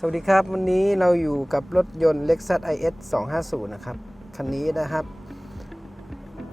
สวัสดีครับ วันนี้เราอยู่กับรถยนต์ Lexus IS 250 นะครับ คันนี้นะครับ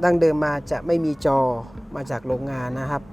ดั้งเดิมมาจะไม่มีจอมาจากโรงงานนะครับ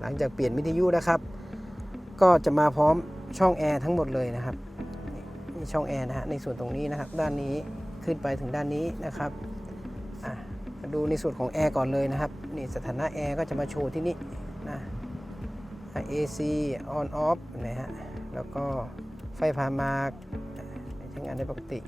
หลังจากเปลี่ยนวิทยุนะครับ ก็จะมาพร้อมช่องแอร์ทั้งหมดเลยนะครับนี่ช่องแอร์นะฮะในส่วนตรงนี้นะครับ ด้านนี้ขึ้นไปถึงด้านนี้นะครับมาดูในส่วนของแอร์ก่อนเลยนะครับนี่สถานะแอร์ก็จะมาโชว์ที่นี่นะ AC on off นะฮะแล้วก็ ไฟผ่ามาใช้งานได้ปกติ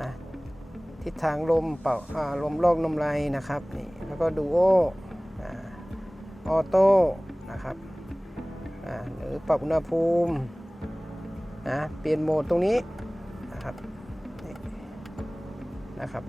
นะทิศทางลมเป่าลมลอกลมไรนะครับนี่แล้วก็ดูโอออโต้นะครับหรือปรับอุณหภูมินะเปลี่ยนโหมดตรงนี้นะครับนี่นะครับ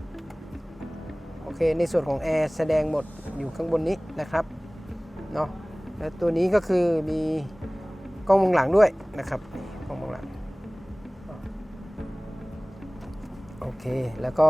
โอเคในส่วนของแอร์แสดงหมดอยู่ข้างบนนี้นะครับเนาะและตัวนี้ก็คือมีกล้องมองหลังด้วยนะครับ เค แล้วก็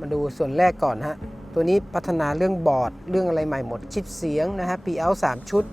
มาดูส่วนแรกก่อนฮะ ตัวนี้พัฒนาเรื่องบอร์ด เรื่องอะไรใหม่หมด ชิปเสียงนะฮะ P out 3 ชุด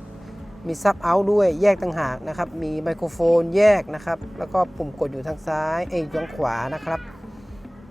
มีซับเอาด้วย แยกต่างหากนะครับ มีไมโครโฟนแยกนะครับ แล้วก็ปุ่มกดอยู่ทางซ้าย เอ้ยทางขวานะครับ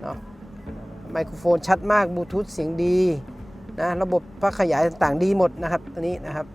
เนาะไมโครโฟนชัดมาก บลูทูธเสียงดีนะ ระบบพักขยายต่างๆดีหมดนะครับ ตัวนี้นะครับ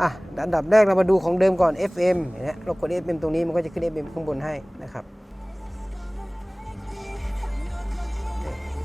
อะอันดับแรกเรามาดูของเดิมก่อน FM เห็นไหมเรากด FM ตรงนี้มันก็จะขึ้น FM ข้างบนให้นะครับ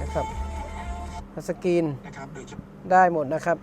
นี่นะครับทัชสกรีนนะครับโดยเฉพาะได้หมดนะครับ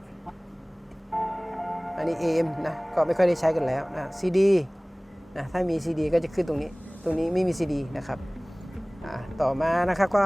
อันนี้ AM นะก็ไม่ค่อยได้ใช้กันแล้วนะ CD นะถ้ามี CD ก็จะขึ้นตรงนี้ ตรงนี้ไม่มี CD นะครับอะต่อมานะครับก็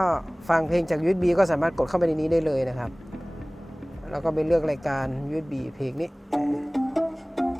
ฟังเพลงจาก USB ก็สามารถกดเข้าไปในนี้ได้เลยนะครับ แล้วก็ไปเลือกรายการ USB เพลงนี้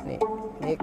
นี่นี่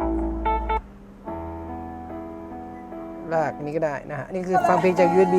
ลากนี่ก็ได้นะฮะนี่คือฟังเพลงจาก USB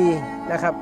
นะครับ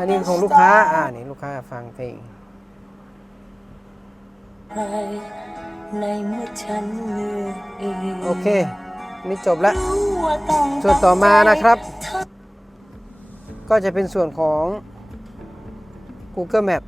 อันนี้ของลูกค้า อ่านี่ลูกค้าฟังเพลงในเมื่อฉันเลือกเองโอเค นี่จบแล้วรู้ว่าต้องส่วนต่อมานะครับ ก็จะเป็นส่วนของ Google Map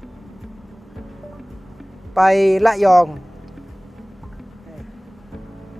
ไประยอง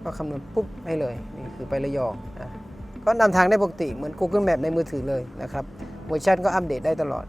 ก็คำนวณปุ๊บให้เลย นี่คือไประยองนะก็นำทางได้ปกติเหมือน Google Map ในมือถือเลยนะครับ เวอร์ชันก็อัปเดตได้ตลอด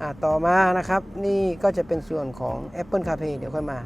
อ่าต่อมานะครับ นี่ก็จะเป็นส่วนของ Apple CarPlay เดี๋ยวค่อยมา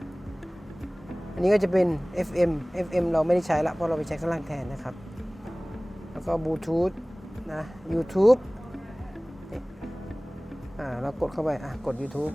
อันนี้ก็จะเป็น FM FM เราไม่ได้ใช้ละเพราะเราไปใช้ข้างล่างแทนนะครับ แล้วก็บลูทูธนะ YouTube อ่าเรากดเข้าไปอะกด YouTube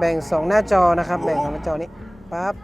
แบ่ง 2 หน้าจอนะครับ แบ่งสองหน้าจอนี้ปั๊บ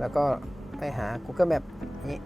แล้วก็ไปหา Google Map นี้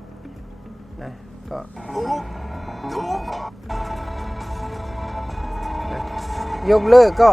นะก็ยกเลิกก็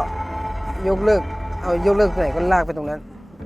ยกเลิกเอายกเลิกไหนก็ลากไปตรงนั้น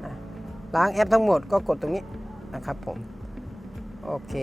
นะล้างแอปทั้งหมดก็กดตรงนี้นะครับผมโอเค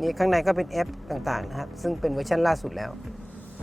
นี่ข้างในก็เป็นแอปต่างๆนะครับซึ่งเป็นเวอร์ชันล่าสุดแล้ว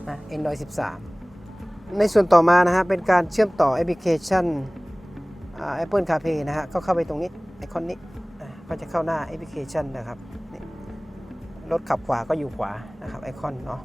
นะ Android 13 ในส่วนต่อมานะฮะเป็นการเชื่อมต่อแอปพลิเคชัน Apple CarPlay นะฮะก็เข้าไปตรงนี้ไอคอนนี้ก็จะเข้าหน้าแอปพลิเคชันนะครับรถขับขวาก็อยู่ขวานะครับไอคอนเนาะ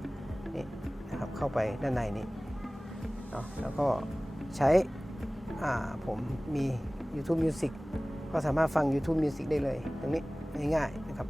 นี่นะครับเข้าไปด้านในนี้เนาะแล้วก็ใช้อ่าผมมี YouTube Music ก็สามารถฟัง YouTube Music ได้เลยตรงนี้ง่ายๆนะครับ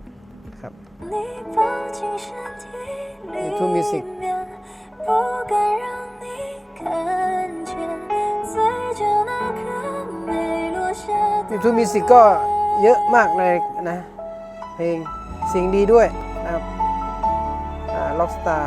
ครับยูทูบมิวสิก YouTube Music ก็เยอะมากเลยนะ เพลงสียงดีด้วยนะครับอ่า Rockstar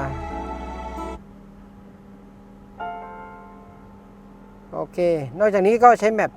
โอเค นอกจากนี้ก็ใช้แมป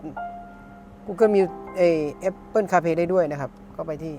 Google Music เอ Apple CarPlay ได้ด้วยนะครับ ก็ไปที่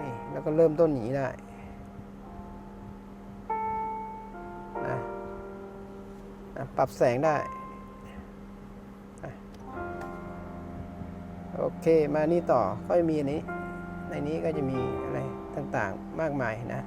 นี่แล้วก็เริ่มต้นหนีได้นะปรับแสงได้ เคมานี่ต่อก็มีอันนี้ ในนี้ก็จะมีอะไรต่างๆมากมายนะ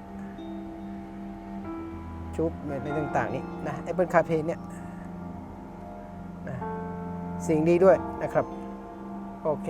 ชุบอะไรต่างๆนี่นะ Apple CarPlay เนี่ยนะสิ่งดีด้วยนะครับ โอเค